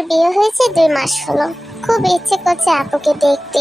আপুর বিয়ে হয়েছে দুই মাস হলো। খুব ইচ্ছে করছে আপুকে দেখতে।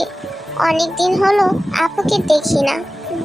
অনেক দিন হলো আপুকে দেখি না।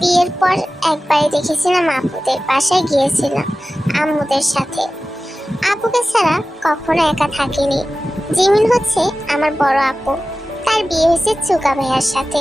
বিয়ের পর একবারে দেখেছিলাম আপুদের বাসায় গিয়েছিলাম আম্মুদের সাথে। আপুকে ছাড়া কখনো একা থাকিনি। জিমিন হচ্ছে আমার বড় আপু। তার বিয়ে হয়েছে চুকা ভাইয়ার সাথে।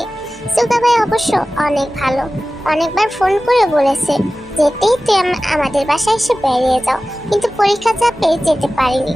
চুকা ভাই অবশ্য অনেক ভালো। অনেকবার ফোন করে বলেছে, যেতেই তুই আমাদের বাসায় এসে বেরিয়ে যাও। কিন্তু পরীক্ষা চাপে যেতে পারিনি।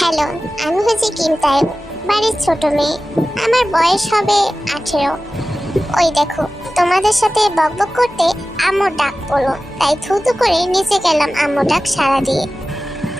হ্যালো, আমি হচ্ছে কিমতায় বাড়ির ছোট মেয়ে। আমার বয়স হবে আঠেরো। ওই দেখো, তোমাদের সাথে বকবক করতে আম্মু ডাক পড়ল। তাই থুতু করে নিচে গেলাম আম্মু ডাক সারা দিয়ে।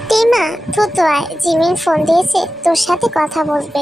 টিমা থুতু আয়, জিমিন ফোন দিয়েছে, তোর সাথে কথা বলবে।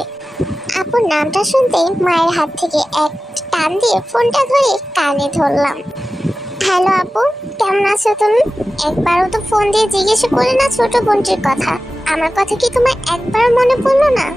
আপুর নামটা শুনতেই মায়ের হাত থেকে এক টান দিয়ে ফোনটা ধরে কানে ধরলাম। হ্যালো আপু, কেমন আছো তুমি? একবারও তো ফোন দিয়ে জিজ্ঞেস করে না ছোট বোনটির কথা। আমার কথা কি তোমার একবার মনে পড়ল না?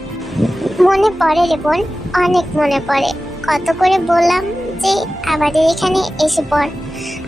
মনে পড়ে রে বোন, অনেক মনে পড়ে। কত করে বললাম যে আমাদের এখানে এসে পড়।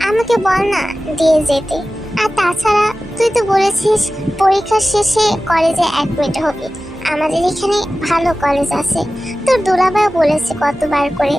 আমাকে বল না দিয়ে যেতে। আর তাছাড়া তুই তো বলেছিস পরীক্ষা শেষে কলেজে অ্যাডমিট হবি। আমাদের এখানে ভালো কলেজ আছে। তোর দুলাভাই বলেছে কতবার করে।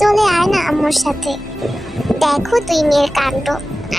চলে আয় না আমার সাথে। দেখো তুই মেয়ের কাণ্ড।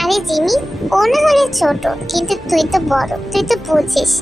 আরে জিমি ও না হলে ছোট, কিন্তু তুই তো বড়, তুই তো বুঝিস।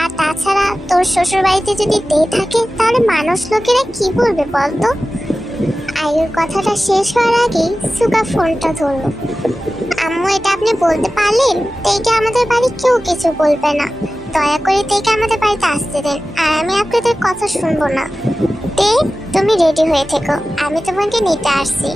আর তাছাড়া তোর শ্বশুর বাড়িতে যদি তে থাকে, তাহলে মানুষ লোকেরা কি বলবে বলতো? আয়ুর কথাটা শেষ হওয়ার আগেই সুগা ফোনটা ধরলো। আম্মু, এটা আপনি বলতে পারলেন? তেকে আমাদের বাড়ি কেউ কিছু বলবে না। দয়া করে তেকে আমাদের বাড়িতে আসতে দেন, আর আমি আপনাদের কথা শুনব না। তে, তুমি রেডি হয়ে থেকো, আমি তোমাকে নিতে আসছি।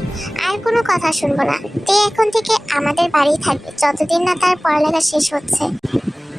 আর কোনো কথা শুনব না। তে এখন থেকে আমাদের বাড়ি থাকবে, যতদিন না তার পড়ালেখা শেষ হচ্ছে।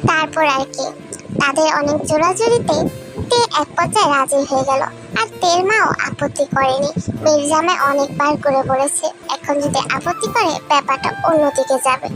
তারপর আর কি। তাদের অনেক জোরাজুরিতে তে এক পর্যায়ে রাজি হয়ে গেল। আর তের মাও আপত্তি করেনি। মির্জামে অনেকবার করে বলেছে, এখন যদি আপত্তি করে, ব্যাপারটা অন্যদিকে যাবে।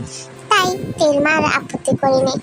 তাই তের মা আর আপত্তি করেনি।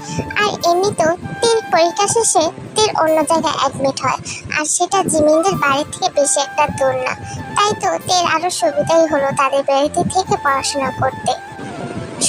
আর এমনিতেও তের পরীক্ষা শেষে তের অন্য জায়গায় অ্যাডমিট হয়। আর সেটা জিমিনদের বাড়ি থেকে বেশি একটা দূর না। তাই তো তের আরও সুবিধাই হলো তাদের বাড়িতে থেকে পড়াশোনা করতে।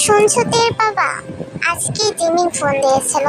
শুনছো তের বাবা? আজকে জিমিন ফোন দিয়েছিল।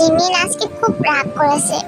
জিমিন আজকে খুব রাগ করেছে।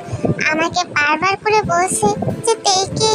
আমাকে বারবার করে বলছে যে তেইকে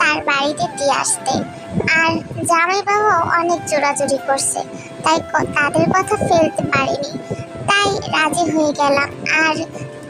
তার বাড়িতে দিয়ে আসতে। আর জামাই বাবাও অনেক জোরাজুরি করছে, তাই তাদের কথা ফেলতে পারিনি। তাই রাজি হয়ে গেলাম। আর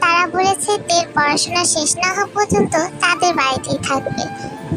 তারা বলেছে তের পড়াশোনা শেষ না হওয়া পর্যন্ত তাদের বাড়িতেই থাকবে।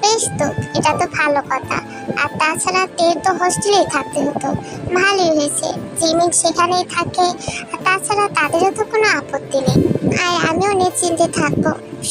বেশ তো, এটা তো ভালো কথা। আর তাছাড়া তের তো হোস্টেলেই থাকতে হতো। ভালোই হয়েছে জিমিন সেখানেই থাকে। আর তাছাড়া তাদেরও তো কোনো আপত্তি নেই। আর আমিও নিশ্চিন্তে থাকব।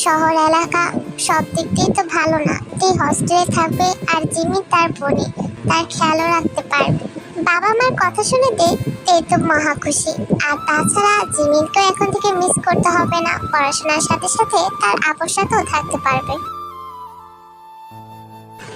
শহর, এলাকা, সব দিক দিয়ে তো ভালো না। তুই হস্টেলে থাকবে আর জিমিন তার বোনে, তার খেয়ালও রাখতে পারবে। বাবা মার কথা শুনে দে, তে তো মহা খুশি। আর তাছাড়া জিমিনকেও এখন থেকে মিস করতে হবে না। পড়াশোনার সাথে সাথে তার আপসাতেও থাকতে পারবে।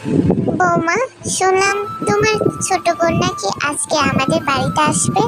বৌমা, শুনলাম তোমার ছোট বোন নাকি আজকে আমাদের বাড়িতে আসবে?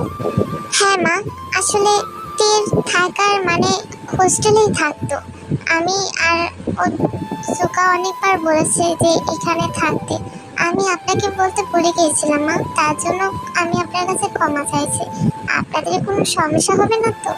হ্যাঁ মা, আসলে তের থাকার মানে হোস্টেলেই থাকতো। আমি আর সুকা অনেকবার বলেছে যে এখানে থাকতে। আমি আপনাকে বলতে ভুলে গিয়েছিলাম মা, তার জন্য আমি আপনার কাছে ক্ষমা চাইছি। আপনাদের কোনো সমস্যা হবে না তো?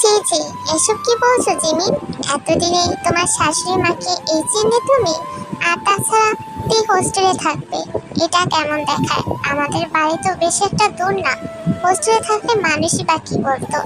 জি জি এসব কি বলছো জিমি? এতদিনে তোমার শাশুড়ি মাকে এই চিনলে তুমি? আর তাছাড়া তুই হোস্টেলে থাকবে। এটা কেমন দেখায়? আমাদের বাড়ি তো বেশি একটা দূর না। হোস্টেলে থাকলে মানুষই বা কি বলতো?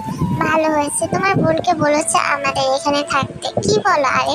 ভালো হয়েছে তোমার বোনকে বলেছে আমাদের এখানে থাকতে। কি বলো আরে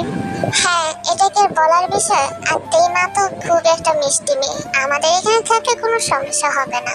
হ্যাঁ এটাকে বলার বিষয় আর তেই মা তো খুব একটা মিষ্টি মেয়ে। আমাদের এখানে থাকলে কোনো সমস্যা হবে না।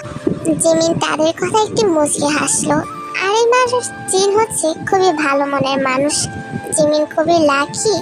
জিমিন তাদের কথা একটি মুচকি হাসলো। আর এই মানুষ জিন হচ্ছে খুবই ভালো মনের মানুষ। জিমিন খুবই লাকি,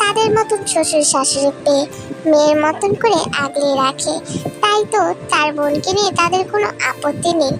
তাদের মতন শ্বশুর শাশুড়ি পেয়ে মেয়ের মতন করে আগলে রাখে। তাই তো তার বোনকে নিয়ে তাদের কোনো আপত্তি নেই।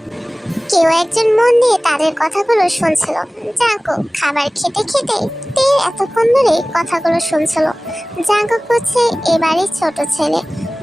কেউ একজন মন দিয়ে তাদের কথাগুলো শুনছিল। জাঙ্কু খাবার খেতে খেতে তে এতক্ষণ ধরে কথাগুলো শুনছিল। জাঙ্কু হচ্ছে এবারে ছোট ছেলে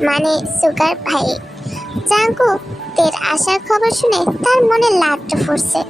মানে সুগার ভাই। জাঙ্কু তের আসার খবর শুনে তার মনে লাড্ডু ফুটছে।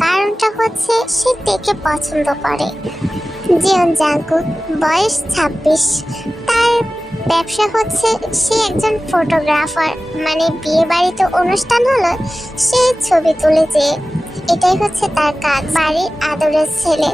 কারণটা হচ্ছে সে তেকে পছন্দ করে। জিয়ন জাঙ্কু, বয়স ছাব্বিশ। তার ব্যবসা হচ্ছে সে একজন ফটোগ্রাফার মানে বিয়ে বাড়িতে অনুষ্ঠান হলো সে ছবি তুলে যে। এটাই হচ্ছে তার কাজ, বাড়ির আদরের ছেলে।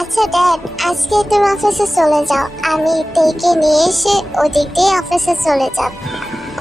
আচ্ছা ড্যাড, আজকে তুমি অফিসে চলে যাও। আমি তেকে নিয়ে এসে ওদিক দিয়ে অফিসে চলে যাব।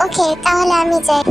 ওকে, তাহলে আমি যাই।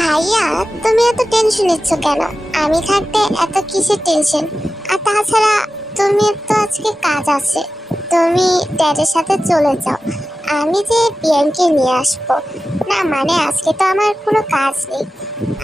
ভাইয়া, তুমি এত টেনশন নিচ্ছ কেন? আমি থাকতে এত কিসের টেনশন আর তাছাড়া তুমি তো আজকে কাজ আছে। তুমি ড্যাডের সাথে চলে যাও। আমি যে পিয়ানকে নিয়ে আসব। না মানে আজকে তো আমার কোনো কাজ নেই।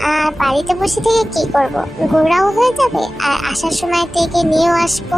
আর বাড়িতে বসে থেকে কি করব? ঘোরাও হয়ে যাবে? আর আসার সময় থেকে নিয়েও আসব।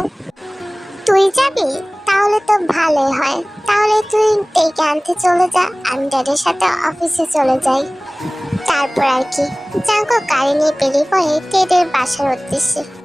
তুই যাবি? তাহলে তো ভালোই হয়। তাহলে তুই তেকে আনতে চলে যা। আমি ড্যাডের সাথে অফিসে চলে যাই। তারপর আর কি। জাঙ্কো গাড়ি নিয়ে বেরিয়ে পড়ে। টেডের বাসার উদ্দেশ্যে।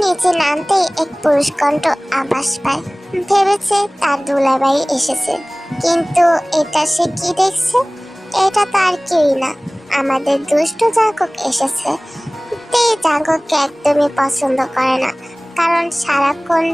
নিচে নামতেই এক পুরুষ কণ্ঠ আভাস পায়। ভেবেছে তার দুলাভাই এসেছে। কিন্তু এটা সে কি দেখছে? এটা তার কেউই না। আমাদের দুষ্ট জাঙ্কক এসেছে। তে জাঙ্কককে একদমই পছন্দ করে না। কারণ সারাক্ষণ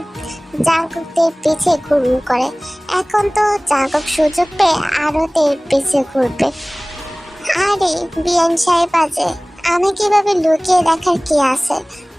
জাঙ্কুকদের পিছে ঘুরঘুর করে। এখন তো জাঙ্কুক সুযোগ পেয়ে আরও তের পিছে ঘুরবে। আরে বিয়ান সাহেব আছে। আমি কীভাবে লুকিয়ে দেখার কি আছে?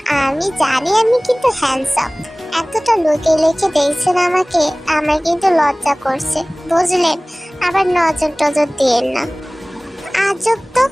আমি জানি আমি কিন্তু হ্যান্ডসাম এতটা লুকিয়ে লিখে দেখছেন আমাকে, আমার কিন্তু লজ্জা করছে। বুঝলেন, আবার নজর টজর দিয়েন না। আজব তো,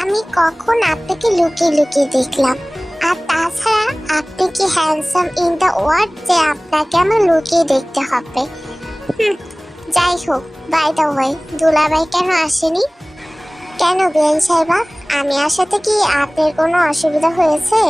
আমি কখন আপনাকে লুকিয়ে লুকিয়ে দেখলাম। আর তাছাড়া আপনি কি হ্যান্ডসাম ইন দ্য ওয়ার্ড যে আপনাকে আমার লুকিয়ে দেখতে হবে। যাই হোক বাই দ্য ওয়ে দুলাভাই কেন আসেনি? কেন বেন সাহেবা? আমি আসাতে কি আপনার কোনো অসুবিধা হয়েছে?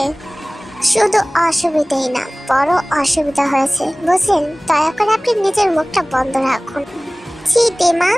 শুধু অসুবিধাই না, বড় অসুবিধা হয়েছে। বুঝলেন? দয়া করে আপনি নিজের মুখটা বন্ধ রাখুন। ছি দেমা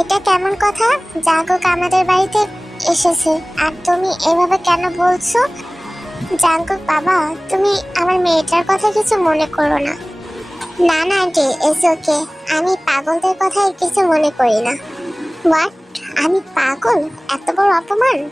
এটা কেমন কথা? জাগক আমাদের বাড়িতে এসেছে। আর তুমি এভাবে কেন বলছো? জাঙ্কুক বাবা, তুমি আমার মেয়েটার কথা কিছু মনে করো না। না না, আন্টি ইটস ওকে আমি পাগলদের কথাই কিছু মনে করি না। হোয়াট আমি পাগল? এত বড় অপমান?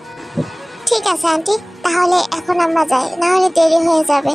ঠিক আছে, আন্টি। তাহলে এখন আমরা যাই না হলে দেরি হয়ে যাবে।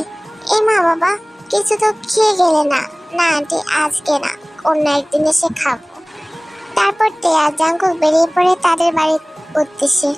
এ মা বাবা, কিছু তো খেয়ে গেলে না। না, আন্টি, আজকে না। অন্য একদিন এসে খাব। তারপর টেয়া জাঙ্কুক বেরিয়ে পড়ে তাদের বাড়ির উদ্দেশ্যে।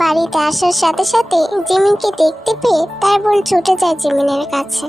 বাড়িতে আসার সাথে সাথে জিমিনকে দেখতে পেয়ে তার বোন ছুটে যায় জিমিনের কাছে।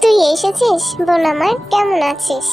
তুই এসেছিস? বোন আমার, কেমন আছিস?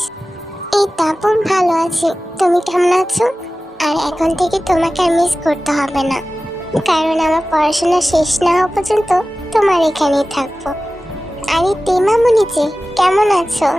এই তাপন ভালো আছি। তুমি কেমন আছো? আর এখন থেকে তোমাকে আর মিস করতে হবে না। কারণ আমার পড়াশোনা শেষ না হওয়া পর্যন্ত তোমার এখানেই থাকব। আরে তেমা মনিজি কেমন আছো?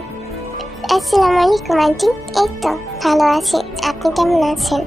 আসসালামু আলাইকুম, আন্টি। এই তো, ভালো আছি। আপনি কেমন আছেন?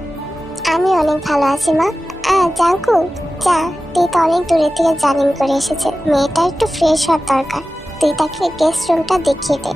আমি অনেক ভালো আছি, মা। আ, জাঙ্কু, যা, তুই তো অনেক দূরে থেকে জামিন করে এসেছে। মেয়েটা একটু ফ্রেশ হওয়ার দরকার। তুই তাকে গেস্ট রুমটা দেখিয়ে দে।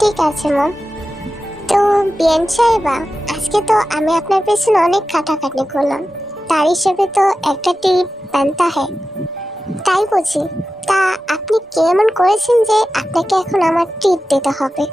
ঠিক আছে মম তো বিয়ান সাহেবা, আজকে তো আমি আপনার পেছনে অনেক খাটাখাটি করলাম। তার হিসেবে তো একটা টিপ বানতা হ্যাঁ তাই বুঝি। তা আপনি কেমন করেছেন যে আপনাকে এখন আমার টিপ দিতে হবে?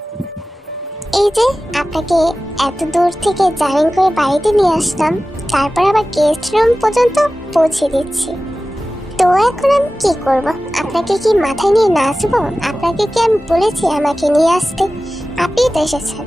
এই যে আপনাকে এত দূর থেকে জামিন করে বাড়িতে নিয়ে আসলাম, তারপর আবার গেস্ট রুম পর্যন্ত পৌঁছে দিচ্ছি। তো এখন আমি কী করব? আপনাকে কি মাথায় নিয়ে নাচবো? আপনাকে কি আমি বলেছি আমাকে নিয়ে আসতে? আপনি তো এসেছেন।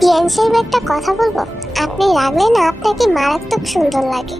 বিয়ান সাহেব একটা কথা বলব? আপনি রাখলে না আপনাকে মারাত্মক সুন্দর লাগে।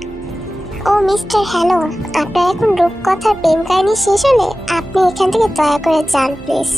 ও, মিস্টার হ্যালো, আপনার এখন রূপকথার প্রেম কাহিনী শেষ হলে আপনি এখান থেকে দয়া করে যান, প্লিজ।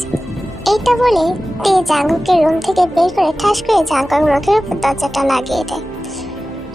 এইটা বলে তে জাঙ্গুকে রুম থেকে বের করে ঠাস করে জাঙ্গুর মুখের উপর দরজাটা লাগিয়ে দেয়।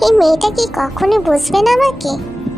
এই মেয়েটা কি কখনো বুঝবে না আমাকে?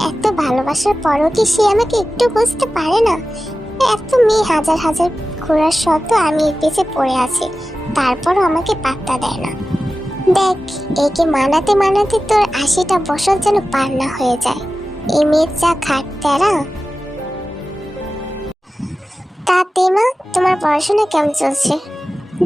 এত ভালোবাসার পরও কি সে আমাকে একটু বুঝতে পারে না? এত মেয়ে হাজার হাজার ঘোরার সত্ত্বেও আমি এর পিছে পড়ে আছি। তারপরও আমাকে পাত্তা দেয় না। দেখ, একে মানাতে মানাতে তোর আশিটা বছর যেন পার হয়ে যায়। এই মেয়ের যা খাট তেরা। তা তেমা, তোমার পড়াশোনা কেমন চলছে?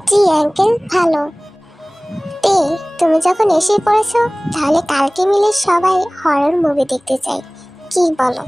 জি আঙ্কেল ভালো। তে, তুমি যখন এসে পড়েছো, তাহলে কালকে মিলে সবাই হরর মুভি দেখতে চাই। কি বলো?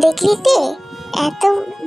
দেখলি তে? এত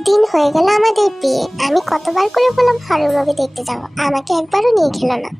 দিন হয়ে গেল আমাদের বিয়ে। আমি কতবার করে বললাম হরর মুভি দেখতে যাব। আমাকে একবারও নিয়ে গেল না।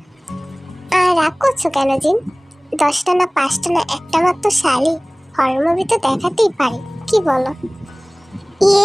আর রাগ করছ কেন, জিন? দশটা না পাঁচটা না একটা মাত্র শালি? হরর মুভি তো দেখাতেই পারি, কি বলো? ইয়ে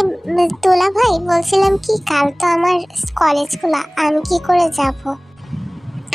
তোলা ভাই, বলছিলাম কি, কাল তো আমার কলেজ আমি কি করে যাব?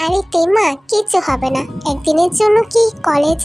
আরে তেমা কিছু হবে না। একদিনের জন্য কি কলেজ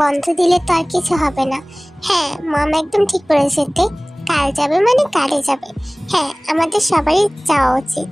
বন্ধ দিলে তো আর কিছু হবে না। হ্যাঁ মাম একদম ঠিক করেছে তে। কাল যাবে মানে কালে যাবে। হ্যাঁ আমাদের সবারই যাওয়া উচিত।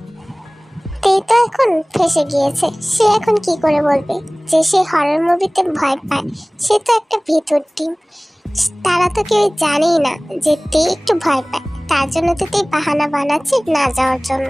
তে তো এখন ফেসে গিয়েছে। সে এখন কি করে বলবে? যে সে হরর মুভিতে ভয় পায়, সে তো একটা ভিতর টিম তারা তো কেউ জানেই না যে তে একটু ভয় পায়। তার জন্য তো তে বাহানা বানাচ্ছে না যাওয়ার জন্য।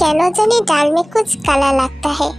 কেন জানি ডাল মে কুচ কালা লাগতা হে।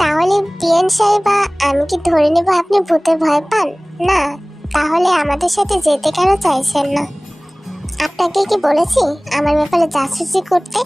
তাহলে বিএন সাহেবা আমি কি ধরে নেব আপনি ভূতে ভয় পান? না, তাহলে আমাদের সাথে যেতে কেন চাইছেন না? আপনাকে কি বলেছি? আমার ব্যাপারে জাসুসি করতে।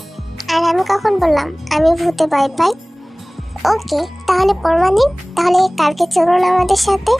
আর আমি কখন বললাম, আমি ভূতে ভয় পাই। ওকে, তাহলে প্রমাণ দিন তাহলে কালকে চলুন আমাদের সাথে।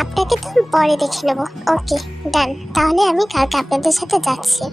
আপনাকে তো পরে দেখে নেব। ওকে, ডান। তাহলে আমি কালকে আপনাদের সাথে যাচ্ছি।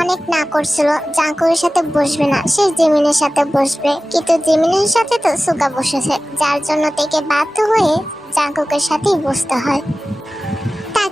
অনেক না করছিল। জাঙ্কুরের সাথে বসবে না। সে জিমিনের সাথে বসবে। কিন্তু জিমিনের সাথে তো সুগা বসেছে। যার জন্য থেকে বাধ্য হয়ে জাঙ্কুকের সাথেই বসতে হয়।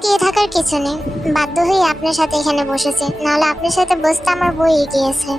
তাকিয়ে থাকার কিছু নেই। বাধ্য হয়ে আপনার সাথে এখানে বসেছে। নাহলে আপনার সাথে বসতে আমার বই এগিয়েছে।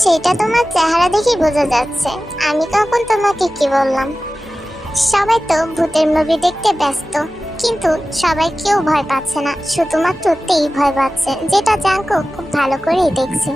সেটা তোমার চেহারা দেখেই বোঝা যাচ্ছে। আমি তখন তোমাকে কি বললাম? সবাই তো ভূতের মুভি দেখতে ব্যস্ত। কিন্তু সবাই কেউ ভয় পাচ্ছে না। শুধুমাত্র তেই ভয় পাচ্ছে। যেটা জাঙ্কো খুব ভালো করেই দেখছে।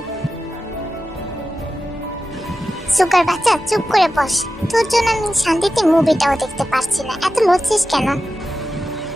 সুকার বাচ্চা, চুপ করে বস। তোর জন্য আমি শান্তিতে মুভিটাও দেখতে পারছি না। এত লড়ছিস কেন?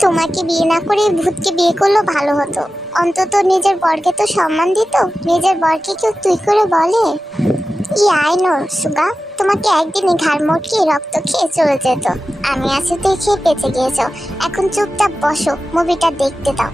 তোমাকে বিয়ে না করে ভূতকে বিয়ে করল ভালো হতো। অন্তত নিজের বরকে তো সম্মান দিত। নিজের বরকে কেউ তুই করে বলে? ই আই নো, সুগা। তোমাকে একদিনই ঘাড় মটকে রক্ত খেয়ে চলে যেত। আমি আছি দেখে বেঁচে গিয়েছো। এখন চুপচাপ বসো, মুভিটা দেখতে দাও।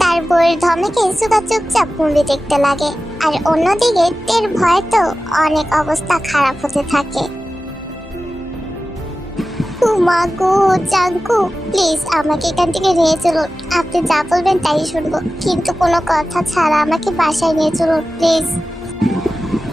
তার বইয়ের ধমকে সুগা চুপচাপ মুভি দেখতে লাগে। আর অন্যদিকে, তের ভয় তো অনেক অবস্থা খারাপ হতে থাকে। মা গো জাঙ্কু প্লিজ, আমাকে এখান থেকে নিয়ে চলুন। আপনি যা বলবেন তাই শুনব। কিন্তু কোনো কথা ছাড়া আমাকে বাসায় নিয়ে চলুন, প্লিজ।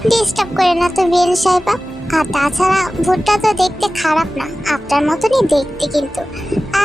ডিস্টার্ব করে না তো বিএন সাহেবা। আর তাছাড়া ভুট্টা তো দেখতে খারাপ না, আপনার মতনই দেখতে কিন্তু।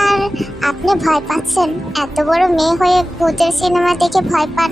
আর আপনি ভয় পাচ্ছেন, এত বড় মেয়ে হয়ে ভূতের সিনেমা দেখে ভয় পান।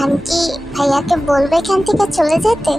আমি কি ভাইয়াকে বলব এখান থেকে চলে যেতে?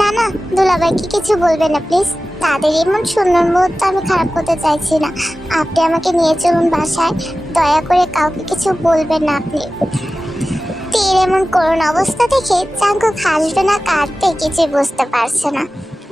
না না, দুলাভাইকে কিছু বলবে না, প্লিজ। তাদের এমন সুন্দর মুহূর্ত আমি খারাপ করতে চাইছি না। আপনি আমাকে নিয়ে চলুন বাসায়। দয়া করে কাউকে কিছু বলবেন না আপনি। তীর এমন করুণ অবস্থা দেখে চাঙ্কুক হাসবে না কাঁদবে কিছু বুঝতে পারছে না।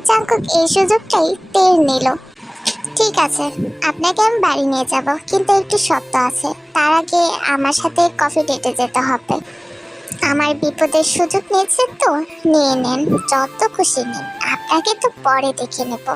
চাঙ্কুক এই সুযোগটাই তীর নিল। ঠিক আছে, আপনাকে আমি বাড়ি নিয়ে যাব, কিন্তু একটু শর্ত আছে। তার আগে আমার সাথে কফি ডেটে যেতে হবে। আমার বিপদের সুযোগ নিয়েছেন তো, নিয়ে নেন, যত খুশি নিন। আপনাকে তো পরে দেখে নেব।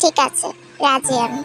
ঠিক আছে, রাজি আমি।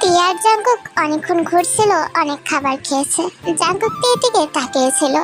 টিয়ার জাঙ্কুক অনেকক্ষণ ঘুরছিল, অনেক খাবার খেয়েছে। জাঙ্কুক টিয়ের দিকে তাকিয়েছিল।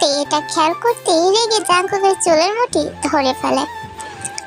তে এটা খেয়াল করতেই রেগে জাঙ্কুকের চুলের মুঠি ধরে ফেলে।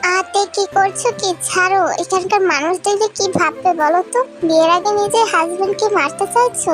আতে কি করছ কি ছাড়ো? এখানকার মানুষ দেখলে কি ভাববে বলো তো? বিয়ের আগে নিজের হাজবেন্ডকে মারতে চাইছো?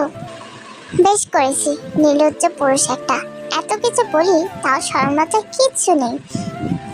বেশ করেছি, নির্লজ্জ পুরুষ একটা। এত কিছু বলি, তাও শরমতা কিচ্ছু নেই।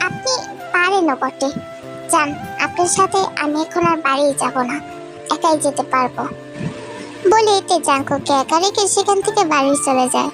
আপনি পারেনও বটে। যান, আপনার সাথে আমি এখন আর বাড়ি যাব না। একাই যেতে পারব। বলে এতে জাঙ্কুকে একা রেখে সেখান থেকে বাড়ি চলে যায়।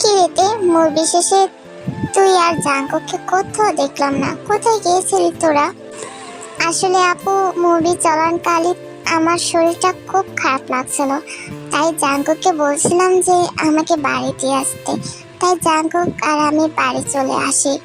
কি রেতে মুভি শেষে তুই আর জাঙ্কুকে কোথাও দেখলাম না। কোথায় গিয়েছিলি তোরা? আসলে আপু মুভি চলানকালে আমার শরীরটা খুব খারাপ লাগছিল। তাই জাঙ্কুককে বলছিলাম যে আমাকে বাড়িতে আসতে। তাই জাঙ্কুক আর আমি বাড়ি চলে আসি।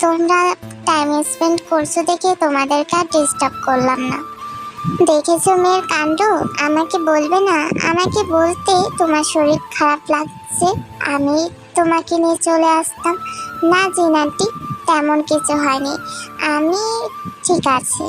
তোমরা টাইম স্পেন্ড করছ দেখে তোমাদেরকে আর ডিস্টার্ব করলাম না। দেখেছ মেয়ের কাণ্ড? আমাকে বলবে না। আমাকে বলতে তোমার শরীর খারাপ লাগছে। আমি তোমাকে নিয়ে চলে আসতাম। না জিনান্টি তেমন কিছু হয়নি। আমি ঠিক আছে।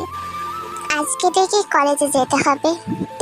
আজকে দেখে কলেজে যেতে হবে।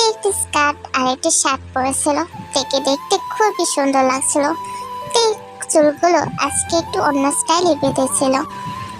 একটি স্কার্ট আর একটি শার্ট পরেছিল। দেখে দেখতে খুবই সুন্দর লাগছিল। চুলগুলো আজকে একটু অন্য স্টাইলে বেঁধেছিল।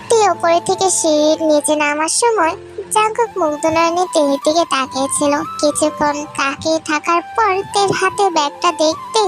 তে ওপরে থেকে সিঁড়ির নিচে নামার সময় জাঙ্কুক মুগ্ধ নয়নে তেহির দিকে তাকিয়েছিল। কিছুক্ষণ তাকিয়ে থাকার পর তের হাতে ব্যাগটা দেখতে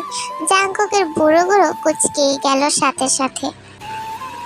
জাঙ্কুকের বুড়ো গুঁড়ো কুচকিয়ে গেল সাথে সাথে।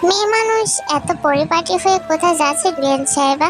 মেয়ে মানুষ এত পরিপাটি হয়ে কোথায় যাচ্ছে গ্রেন সাহেবা?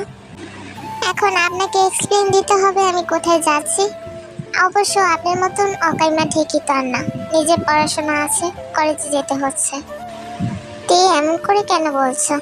এখন আপনাকে এক্সপ্লেন দিতে হবে আমি কোথায় যাচ্ছি। অবশ্য আপনার মতন অকাইমা ঠিকই তো আর না। নিজের পড়াশোনা আছে কলেজে যেতে হচ্ছে। তে এমন করে কেন বলছো?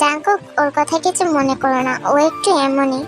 জাঙ্কুক ওর কথা কিছু মনে করো না। ও একটু এমনই।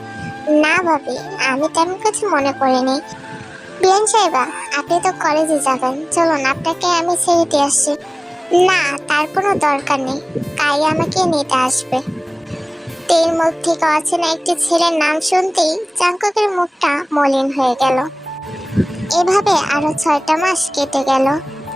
না ভাবি, আমি তেমন কিছু মনে করিনি। বিয়ান সাহেবা, আপনি তো কলেজে যাবেন। চলুন, আপনাকে আমি ছেড়ে দিয়ে আসছি না, তার কোনো দরকার নেই। কাই আমাকে নিতে আসবে। তের মুখ থেকে অচেনা একটি ছেলের নাম শুনতেই চাঙ্ককের মুখটা মলিন হয়ে গেল। এভাবে আরও ছয়টা মাস কেটে গেল।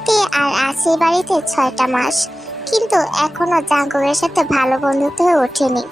তে আর আছে বাড়িতে ছয়টা মাস? কিন্তু এখনও জাঙ্গকের সাথে ভালো বন্ধুত্ব হয়ে ওঠেনি।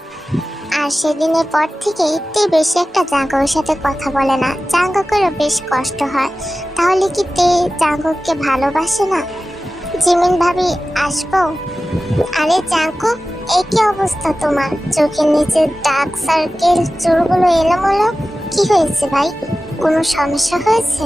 আর সেদিনের পর থেকে তে বেশি একটা জাঙ্গকের সাথে কথা বলে না। জাঙ্গকেরও বেশ কষ্ট হয়। তাহলে কি তে জাঙ্গককে ভালোবাসে না? জিমিন ভাবি, আসব? আরে জাঙ্কু কি অবস্থা তোমার। চোখের নিচে ডার্ক সার্কেল চুলগুলো এলোমেলো। কি হয়েছে ভাই? কোনো সমস্যা হয়েছে?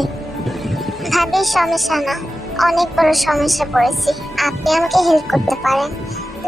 ভাবে, সমস্যা না। অনেক বড় সমস্যা পড়েছি। আপনি আমাকে হেল্প করতে পারেন।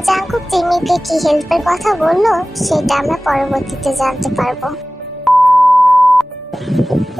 জাঙ্কুক জিমিকে কি হেল্পের কথা বলল, সেটা আমরা পরবর্তীতে জানতে পারব।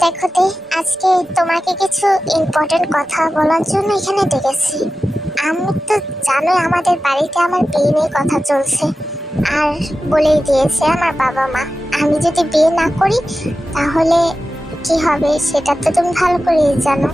দেখো তে, আজকে তোমাকে কিছু ইম্পর্টেন্ট কথা বলার জন্য এখানে ডেকেছি। আমি তো জানোই আমাদের বাড়িতে আমার বিয়ে নিয়ে কথা চলছে। আর বলেই দিয়েছে আমার বাবা মা, আমি যদি বিয়ে না করি, তাহলে কি হবে? সেটা তো তুমি ভালো করেই জানো।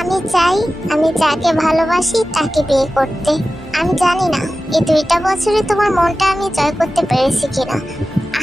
আমি চাই, আমি যাকে ভালোবাসি তাকে বিয়ে করতে। আমি জানি না, এই দুইটা বছরে তোমার মনটা আমি জয় করতে পেরেছি কিনা।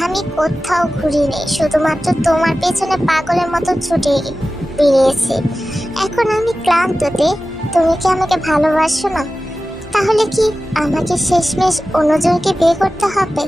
আমি কোথাও ঘুরিনি, শুধুমাত্র তোমার পেছনে পাগলের মতো ছুটে বেরিয়েছি। এখন আমি ক্লান্ততে তুমি কি আমাকে ভালোবাসো না? তাহলে কি আমাকে শেষমেশ অন্যজনকে বিয়ে করতে হবে?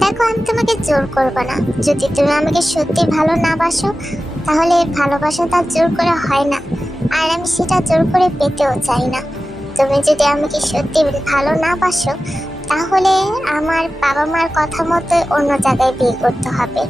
দেখো, আমি তোমাকে জোর করব না। যদি তুমি আমাকে সত্যি ভালো না বাসো, তাহলে ভালোবাসা তার জোর করে হয় না। আর আমি সেটা জোর করে পেতেও চাই না। তুমি যদি আমাকে সত্যি ভালো না বাসো, তাহলে আমার বাবা মার কথা মতো অন্য জায়গায় বিয়ে করতে হবে।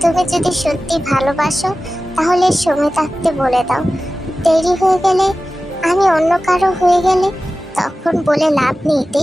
তুমি যদি সত্যি ভালোবাসো, তাহলে সময় থাকতে বলে দাও। দেরি হয়ে গেলে আমি অন্য কারও হয়ে গেলে তখন বলে লাভ নেই তে।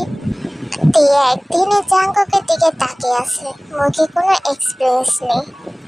একদিনে জাঙ্গকের দিকে তাকিয়ে আছে। মুখে কোনো এক্সপ্রেস নেই।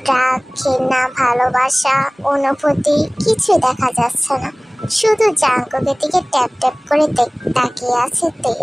রাগ, ঘৃণা, ভালোবাসা, অনুভূতি কিছু দেখা যাচ্ছে না। শুধু জাঙ্গকের দিকে ট্যাপ ট্যাপ করে তাকিয়ে আছে তে।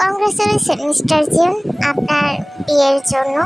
কংগ্রেচুলেশন মিস্টার জিউন আপনার বিয়ের জন্য।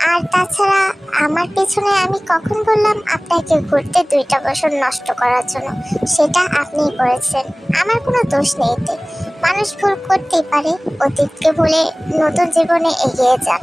আর তাছাড়া আমার পেছনে আমি কখন বললাম আপনাকে ঘুরতে দুইটা বছর নষ্ট করার জন্য? সেটা আপনিই করেছেন আমার কোনো দোষ নেই এতে। মানুষ ভুল করতেই পারে, অতীতকে ভুলে নতুন জীবনে এগিয়ে যান।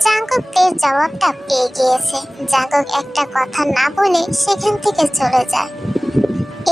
জাঙ্কক তের জবাবটা পেয়ে গিয়েছে। জাঙ্কক একটা কথা না বলে সেখান থেকে চলে যায়।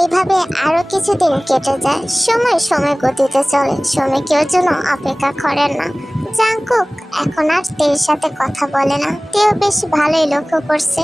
এইভাবে আরও কিছুদিন কেটে যায়। সময় সময় গতিতে চলে। সময় কেউ যেন অপেক্ষা করে না। জাঙ্কুক এখন আর তের সাথে কথা বলে না। তেও বেশ ভালোই লক্ষ্য করছে।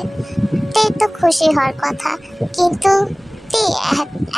তে তো খুশি হওয়ার কথা, কিন্তু তে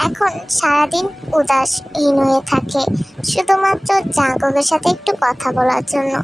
এখন সারাদিন উদাসহীন হয়ে থাকে। শুধুমাত্র জাঙ্কুকের সাথে একটু কথা বলার জন্য।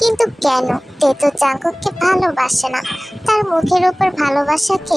কিন্তু কেন? তে তো জাঙ্কুককে ভালোবাসে না। তার মুখের উপর ভালোবাসাকে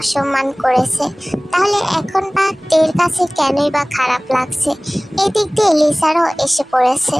অসম্মান করেছে। তাহলে এখন বা তের কাছে কেনই বা খারাপ লাগছে? এদিক দিয়ে লিসারও এসে পড়েছে।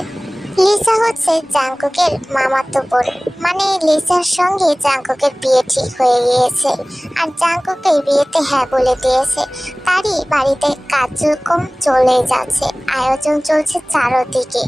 লিসা হচ্ছে জাঙ্কুকের মামাতো বোন। মানে লিসার সঙ্গে জাঙ্কুকের বিয়ে ঠিক হয়ে গিয়েছে। আর জাঙ্কুকে বিয়েতে হ্যাঁ বলে দিয়েছে। তারই বাড়িতে কার্যক্রম চলে যাচ্ছে। আয়োজন চলছে চারোদিকে।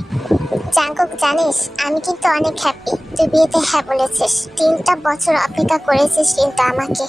জাঙ্কুক জানিস, আমি কিন্তু অনেক হ্যাপি তুই বিয়েতে হ্যাঁ বলেছিস। তিনটা বছর অপেক্ষা করেছিস কিন্তু আমাকে।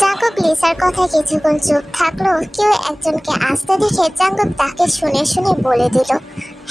জাঙ্কুক লিসার কথা কিছুক্ষণ চুপ থাকল। কেউ একজনকে আসতে দেখে জাঙ্কুক তাকে শুনে শুনে বলে দিল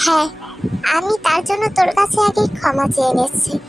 হ্যাঁ আমি তার জন্য তোর কাছে আগে ক্ষমা চেয়ে নিচ্ছি।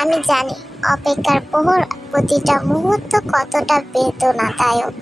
আমি জানি অপেক্ষার প্রহর প্রতিটা মুহূর্ত কতটা বেদনাদায়ক।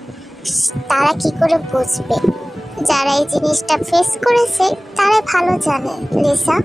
তারা কি করে বুঝবে? যারা এই জিনিসটা ফেস করেছে, তারা ভালো জানে, লিসা।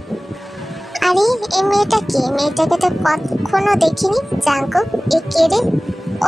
আরে এই মেয়েটা কি? মেয়েটাকে তো কখনো দেখিনি জাঙ্কুক এ কে রে?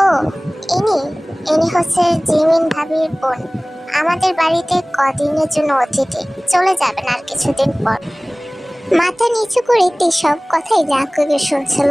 ও, ইনি। ইনি হচ্ছে জিমিন ভাবির বোন। আমাদের বাড়িতে কদিনের জন্য অতিথি। চলে যাবেন আর কিছুদিন পর। মাথা নিচু করে তে সব কথাই জাঙ্কুকে শুনছিল।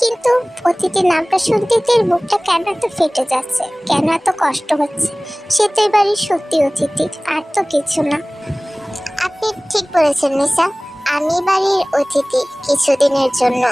কিন্তু অতিথির নামটা শুনতে তের বুকটা কেন এত ফেটে যাচ্ছে? কেন এত কষ্ট হচ্ছে? সে তো বাড়ির সত্যি অতিথি, আর তো কিছু না। আপনি ঠিক বলেছেন নিসা আমি বাড়ির অতিথি কিছুদিনের জন্য।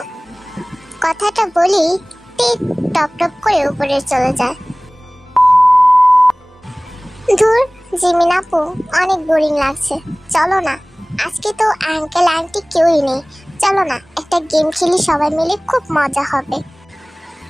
কথাটা বলি, তে টপ টপ করে উপরে চলে যায়। ধুর, জিমিন আপু, অনেক বোরিং লাগছে। চলো না। আজকে তো আঙ্কেল আন্টি কেউই নেই। চলো না, একটা গেম খেলি সবাই মিলে, খুব মজা হবে।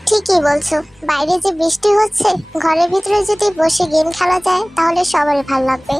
ঠিকই বলছো, বাইরে যে বৃষ্টি হচ্ছে, ঘরের ভিতরে যদি বসে গেম খেলা যায়, তাহলে সবারই ভালো লাগবে।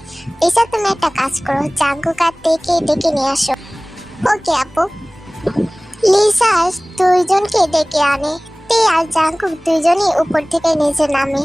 এসা তুমি একটা কাজ করো, জাঙ্গু ডেকে ডেকে নিয়ে আসো। ওকে আপু। লিসা দুইজনকে ডেকে আনে। তে আর জাঙ্কুক দুইজনই উপর থেকে নিচে নামে।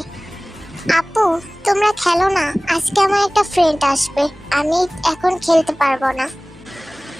আপু, তোমরা খেলো না। আজকে আমার একটা ফ্রেন্ড আসবে। আমি এখন খেলতে পারব না।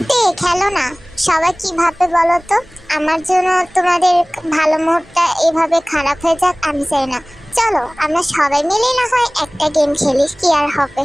তে, খেলো না। সবাই কি ভাববে বলো তো? আমার জন্য তোমাদের ভালো মুহূর্তটা এভাবে খারাপ হয়ে যাক, আমি চাই না। চলো, আমরা সবাই মিলে না হয় একটা গেম খেলি, কি আর হবে?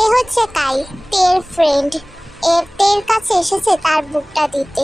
এ হচ্ছে কাই তের ফ্রেন্ড এর তের কাছে এসেছে তার বুকটা দিতে।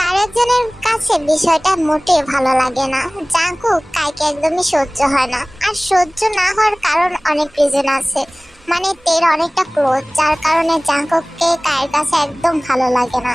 কারেকজনের কাছে বিষয়টা মোটে ভালো লাগে না। জাঙ্কু কাইকে একদমই সহ্য হয় না। আর সহ্য না হওয়ার কারণ অনেক রিজন আছে। মানে তের অনেকটা ক্লোজ যার কারণে জাঙ্কুককে কায়ের কাছে একদম ভালো লাগে না।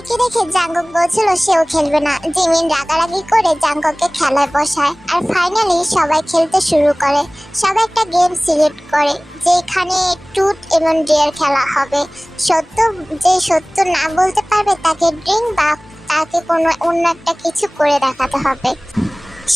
কাইকে দেখে জাঙ্গক বলছিল, সেও খেলবে না। জিমিন রাগারাগি করে জাঙ্কুককে খেলায় বসায় আর ফাইনালি সবাই খেলতে শুরু করে। সবাই একটা গেম সিলেক্ট করে, যেখানে টুট এবং ডিয়ার খেলা হবে। সত্য, যে সত্য না বলতে পারবে তাকে ড্রিঙ্ক বা তাকে কোনো অন্য একটা কিছু করে দেখাতে হবে।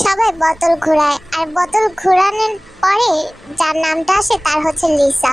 সবাই বোতল ঘোরায় আর বোতল ঘোরানোর পরে যার নামটা আসে তার হচ্ছে লিসা।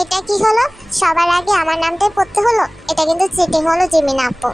এটা কি হলো? সবার আগে আমার নামটাই পড়তে হলো? এটা কিন্তু চিটিং হলো জিমিন আপু।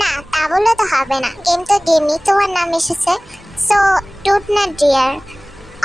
না, তা বললে তো হবে না। গেম তো গেমই, তোমার নাম এসেছে। সো টুট না ডিয়ার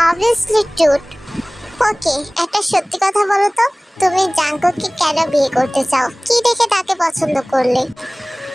অবভিয়াসলি টুট ওকে একটা সত্যি কথা বলো তো। তুমি জাঙ্কুককে কেন বিয়ে করতে চাও? কি দেখে তাকে পছন্দ করলে?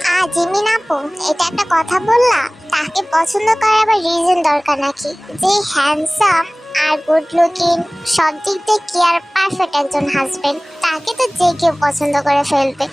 আ, জিমিন আপু, এটা একটা কথা বললা? তাকে পছন্দ করার আবার রিজন দরকার নাকি? যে হ্যান্ডসাম আর গুড লুকিং। সব দিক দিয়ে কি আর পারফেক্ট একজন হাজবেন্ড তাকে তো যে কেউ পছন্দ করে ফেলবে।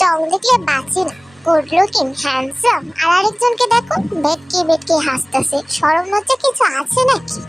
জং দেখলে বাঁচি না। গুড লুকিং হ্যান্ডসাম আর আরেকজনকে দেখো, ভেটকি ভেটকি হাসতেছে। সরম লজ্জা কিছু আছে নাকি?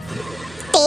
তে,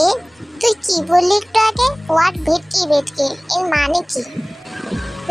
তুই কি বললি একটু আগে? হোয়াট ভেটকি ভেটকি? এর মানে কি?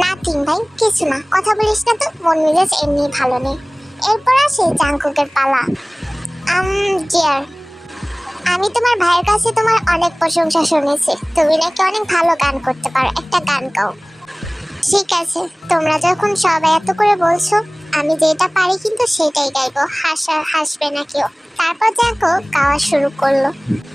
নাথিং ভাই, কিছু না। কথা বলিস না তো, মন মেজাজ এমনি ভালো নেই। এরপর আসে জাংকুকের পালা। আম ডিয়ার আমি তোমার ভাইয়ের কাছে তোমার অনেক প্রশংসা শুনেছি। তুমি নাকি অনেক ভালো গান করতে পারো। একটা গান গাও। ঠিক আছে, তোমরা যখন সবাই এত করে বলছো, আমি যেটা পারি কিন্তু সেটাই গাইবো। হাসা হাসবে না কেউ। তারপর দেখো, গাওয়া শুরু করল।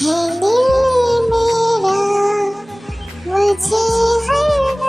হে দিল মেরা, মুঝে হর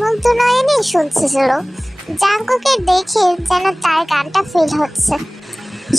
মুগ্ধ নয়নে শুনছিল জাঙ্কুকের দেখে যেন তার গানটা ফিল হচ্ছে।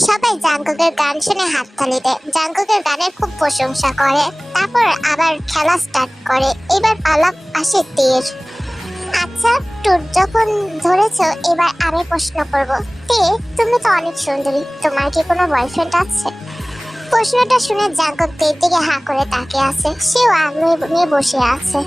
সবাই জাঙ্কুকের গান শুনে হাততালি দেয়। জাঙ্কুকের গানের খুব প্রশংসা করে। তারপর আবার খেলা স্টার্ট করে। এবার পালাপ আসে তীর। আচ্ছা টুর যখন ধরেছো, এবার আমি প্রশ্ন করব। তে, তুমি তো অনেক সুন্দরী। তোমার কি কোনো বয়ফ্রেন্ড আছে? প্রশ্নটা শুনে জাগত তের দিকে হা করে তাকিয়ে আছে। সেও আগ্রহ নিয়ে বসে আছে।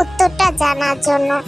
উত্তরটা জানার জন্য।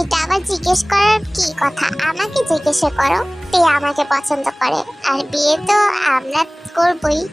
এটা আবার জিজ্ঞেস করার কি কথা? আমাকে জিজ্ঞেস করো, তে আমাকে পছন্দ করে। আর বিয়ে তো আমরা করবই।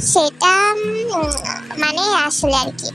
সেটা মানে আসলে আর কি।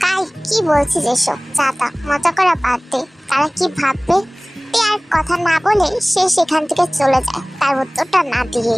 কাই, কি বলছিস এসব? চাতা মজা করা বাদ দে। তারা কি ভাববে? তে আর কথা না বলে সে সেখান থেকে চলে যায়। তার উত্তরটা না দিয়ে।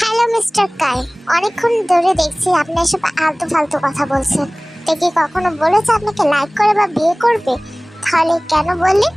হ্যালো মিস্টার কাই অনেকক্ষণ ধরে দেখছি আপনি এসব আলতু ফালতু কথা বলছেন। তে কি কখনো বলেছে আপনাকে লাইক করে বা বিয়ে করবে? তাহলে কেন বললি?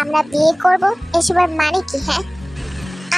আমরা বিয়ে করব, এসবের মানে কি হ্যাঁ?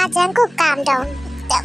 আজাঙ্কু কাম ডাউন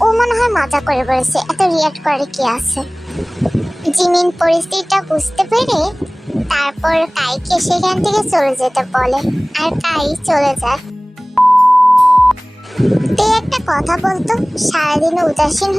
ও মনে হয় মজা করে বলেছে, এত রিয়াক্ট করে কি আছে? জিমিন পরিস্থিতিটা বুঝতে পেরে তারপর কাইকে সেখান থেকে চলে যেতে বলে, আর কাই চলে যায়। তুই একটা কথা বলতো, সারাদিন উদাসীন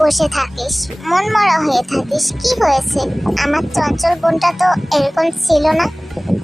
বসে থাকিস, মন মরা হয়ে থাকিস, কি হয়েছে? আমার চঞ্চল বোনটা তো এরকম ছিল না,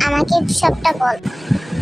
আমাকে সবটা বল।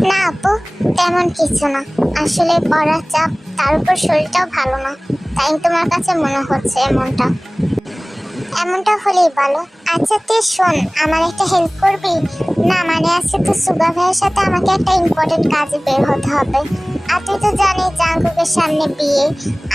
না আপু, তেমন কিছু না, আসলে পড়ার চাপ, তার উপর শরীরটাও ভালো না, তাই তোমার কাছে মনে হচ্ছে এমনটা। এমনটা হলেই ভালো আচ্ছা তুই শোন, আমার একটা হেল্প করবি? না মানে আজকে তো সুগা ভাইয়ের সাথে আমাকে একটা ইম্পর্টেন্ট কাজে বের হতে হবে। আর তুই তো জানিস, জাঙ্কুকের সামনে বিয়ে।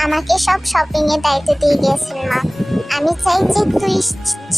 আমাকে সব শপিং এর দায়িত্ব দিয়ে গেছেন মা। আমি চাই যে তুই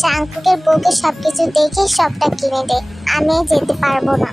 জাঙ্কুকের বউকে সব কিছু দেখে সবটা কিনে দে। আমি যেতে পারব না।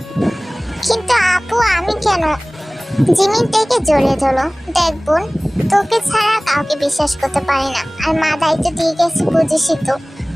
কিন্তু আপু, আমি কেন? জিমিন থেকে জড়িয়ে ধরো দেখ বোন, তোকে ছাড়া কাউকে বিশ্বাস করতে পারি না। আর মা দায়িত্ব দিয়ে গেছে বুঝিসই তো।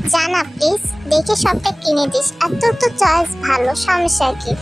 জানা প্লিজ, দেখে সবটা কিনে দিস। আর তোর তো চয়েস ভালো, সমস্যা কি?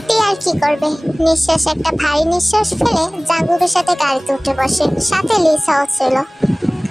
তুই আর কি করবে? নিঃশ্বাস, একটা ভারী নিঃশ্বাস ফেলে জাঙ্গুকের সাথে গাড়িতে উঠে বসে। সাথে লিসাও ছিল।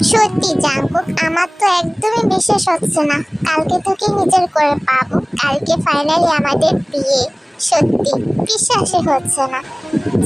সত্যি জাঙ্কুক, আমার তো একদমই বিশ্বাস হচ্ছে না। কালকে তোকে নিজের করে পাবো। কালকে ফাইনালি আমাদের বিয়ে। সত্যি, বিশ্বাসই হচ্ছে না।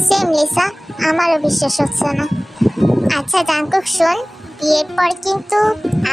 সেম লিসা, আমারও বিশ্বাস হচ্ছে না। আচ্ছা জাঙ্কুক শোন, বিয়ের পর কিন্তু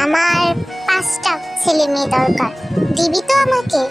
আমার পাঁচটা ছেলে মেয়ে দরকার। দিবি তো আমাকে?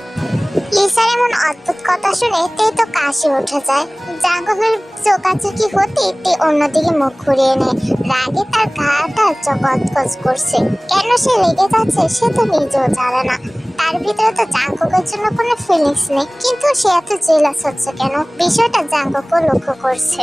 লিসার এমন অদ্ভুত কথা শুনে তে তো কাশি উঠে যায়। জাঙ্কুকের চোকাচুকি হতে তে অন্যদিকে মুখ ঘুরিয়ে নেয়। রাগে তার গাটা চকচকচ করছে। কেন সে রেগে যাচ্ছে সে তো নিজেও জানে না। তার ভিতরে তো জাঙ্কুকের জন্য কোনো ফিলিংস নেই। কিন্তু সে এত জেলাস হচ্ছে কেন? বিষয়টা জাঙ্কুকও লক্ষ্য করছে।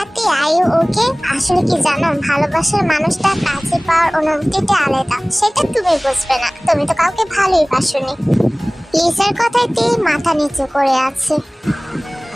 আতে, আয়ু, ওকে আসলে কি জানো? ভালোবাসার মানুষটা কাছে পাওয়ার অনুভূতিটা আলাদা। সেটা তুমি বুঝবে না। তুমি তো কাউকে ভালোই বাসনি। লিসার কথায় তে মাথা নিচু করে আছে।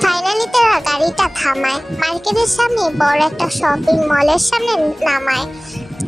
ফাইনালি তারা গাড়িটা থামায়। মার্কেটের সামনে বড় একটা শপিং মলের সামনে নামায়।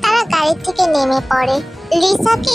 তারা গাড়ি থেকে নেমে পড়ে। লিসাকে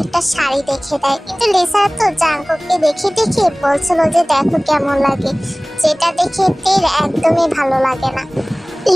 একটা শাড়ি দেখে দেয়। কিন্তু লিসা তো জাঙ্কুককে দেখে দেখে বলছিল যে, দেখো কেমন লাগে। যেটা দেখে তের একদমই ভালো লাগে না।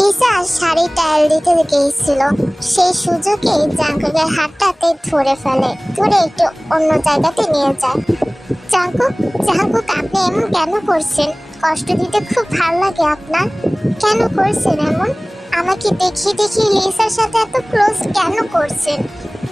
লিসা শাড়ি টাইল দিতে গিয়েছিল। সেই সুযোগে জাঙ্কুকের হাতটাতে ধরে ফেলে। ধরে একটু অন্য জায়গাতে নিয়ে যায়। জাঙ্কুক জাঙ্কুক, আপনি এমন কেন করছেন? কষ্ট দিতে খুব ভালো লাগে আপনার। কেন করছেন এমন? আমাকে দেখিয়ে দেখিয়ে লিসার সাথে এত ক্লোজ কেন করছেন?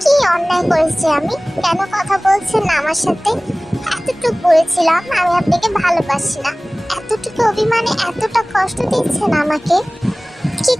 কি অন্যায় করেছি আমি? কেন কথা বলছেন আমার সাথে? এতটুকু বলেছিলাম, আমি আপনাকে ভালোবাসি না। এতটুকু অভিমানে এতটা কষ্ট দিচ্ছেন আমাকে?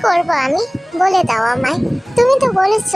করব আমি? বলে দাও আমায়। তুমি তো বলেছ,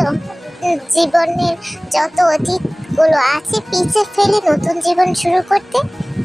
জীবনের যত অতীতগুলো আছে পিছে ফেলে নতুন জীবন শুরু করতে,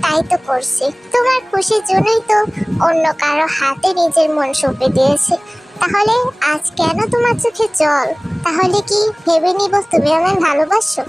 তাই তো করছি। তোমার খুশির জন্যই তো অন্য কারও হাতে নিজের মন সঁপে দিয়েছে। তাহলে আজ কেন তোমার চোখে জল? তাহলে কি ভেবে নিব তুমি আমায় ভালোবাসো?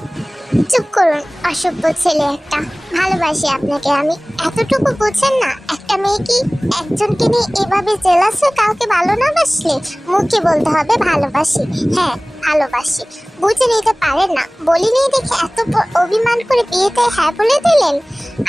চুপ করুন, অসভ্য ছেলে একটা। ভালোবাসি আপনাকে আমি। এতটুকু বুঝছেন না, একটা মেয়ে কি একজনকে নিয়ে এভাবে জেলাস কাউকে ভালো না বাসলে? মুখে বলতে হবে ভালোবাসি। হ্যাঁ ভালোবাসি। বুঝে নিতে পারেন না। বলিনি দেখে এত অভিমান করে বিয়েতে হ্যাঁ বলে দিলেন?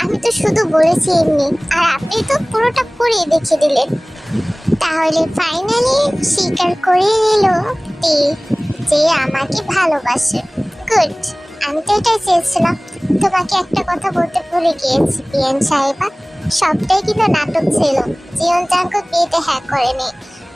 আমি তো শুধু বলেছি এমনি। আর আপনি তো পুরোটা করিয়ে দেখে দিলেন। তাহলে ফাইনালি স্বীকার করে নিল যে আমাকে ভালোবাসে। গুড আমি তো এটাই চেয়েছিলাম। তোমাকে একটা কথা বলতে ভুলে গিয়েছি, পিএন সাহেবা। সবটাই কিন্তু নাটক ছিল। জীবন জাঙ্ক বিয়েতে হ্যাক করেনি।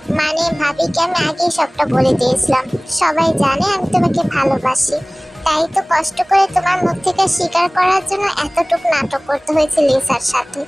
মানে ভাবিকে আমি আগেই সবটা বলে দিয়েছিলাম। সবাই জানে আমি তোমাকে ভালোবাসি। তাই তো কষ্ট করে তোমার মুখ থেকে স্বীকার করার জন্য এতটুকু নাটক করতে হয়েছে লিসার সাথে।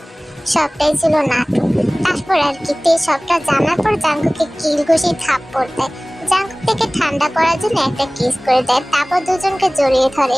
সবটাই ছিল নাটক। তারপর আর কি সবটা জানার পর জাঙ্কুকে কিল ঘুষি থাপ্পড় দেয়। জাঙ্কুক থেকে ঠান্ডা করার জন্য একটা কিস করে দেয়, তারপর দুজনকে জড়িয়ে ধরে।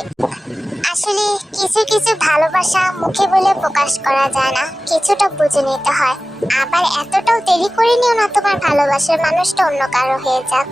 আসলে কিছু কিছু ভালোবাসা মুখে বলে প্রকাশ করা যায় না, কিছুটা বুঝে নিতে হয়। আবার এতটাও দেরি করে নিও না তোমার ভালোবাসার মানুষটা অন্য কারও হয়ে যাক।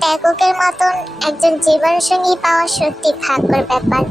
ত্যাগকের মতন একজন জীবন সঙ্গী পাওয়া সত্যি ভাগ্যর ব্যাপার।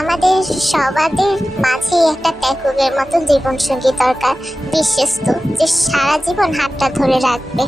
আমাদের সবাদের মাঝেই একটা ত্যাগকের মতন জীবন সঙ্গী দরকার, বিশ্বস্ত, যে সারা জীবন হাতটা ধরে রাখবে।